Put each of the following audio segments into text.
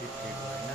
keep people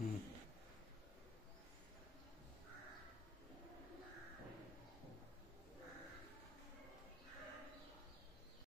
Mm.